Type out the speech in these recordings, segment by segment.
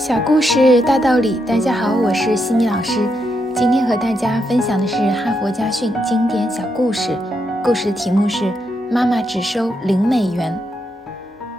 小故事大道理，大家好，我是西米老师。今天和大家分享的是哈佛家训经典小故事，故事的题目是《妈妈只收零美元》。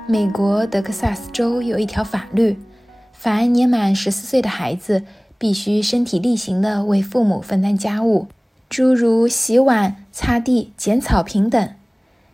美国德克萨斯州有一条法律，凡年满十四岁的孩子必须身体力行地为父母分担家务，诸如洗碗、擦地、剪草坪等。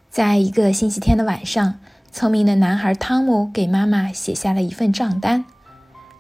在一个星期天的晚上，聪明的男孩汤姆给妈妈写下了一份账单。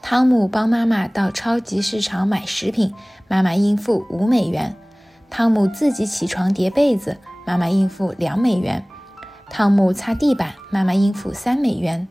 汤姆帮妈妈到超级市场买食品，妈妈应付五美元。汤姆自己起床叠被子，妈妈应付两美元。汤姆擦地板，妈妈应付三美元。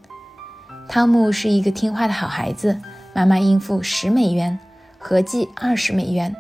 汤姆是一个听话的好孩子，妈妈应付十美元，合计二十美元。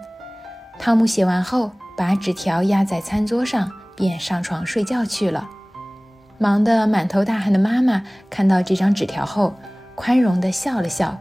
汤姆写完后，把纸条压在餐桌上，便上床睡觉去了。忙得满头大汗的妈妈看到这张纸条后，宽容地笑了笑。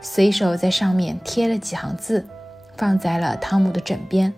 随手在上面贴了几行字，放在了汤姆的枕边。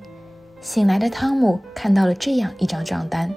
醒来的汤姆看到了这样一张账单：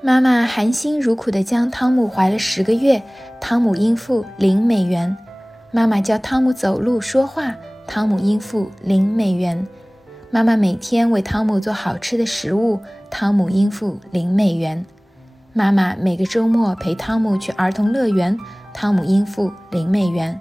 妈妈含辛茹苦地将汤姆怀了十个月，汤姆应付零美元；妈妈教汤姆走路说话，汤姆应付零美元；妈妈每天为汤姆做好吃的食物，汤姆应付零美元；妈妈每个周末陪汤姆去儿童乐园，汤姆应付零美元。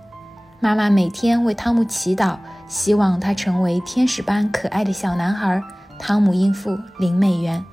妈妈每天为汤姆祈祷，希望他成为天使般可爱的小男孩。汤姆应付零美元，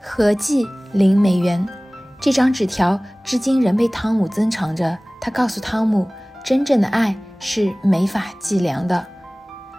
合计零美元。这张纸条至今仍被汤姆珍藏着。他告诉汤姆，真正的爱是没法计量的。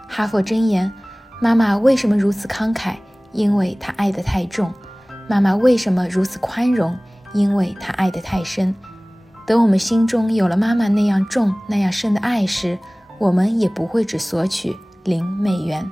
哈佛箴言：妈妈为什么如此慷慨？因为她爱得太重。妈妈为什么如此宽容？因为她爱得太深。等我们心中有了妈妈那样重、那样深的爱时，我们也不会只索取零美元。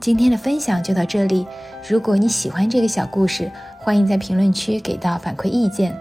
今天的分享就到这里。如果你喜欢这个小故事，欢迎在评论区给到反馈意见。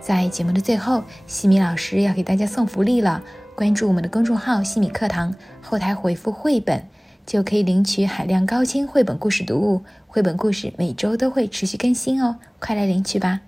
在节目的最后，西米老师要给大家送福利了。关注我们的公众号“西米课堂”，后台回复“绘本”，就可以领取海量高清绘本故事读物。绘本故事每周都会持续更新哦，快来领取吧！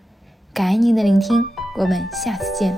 感恩您的聆听，我们下次见。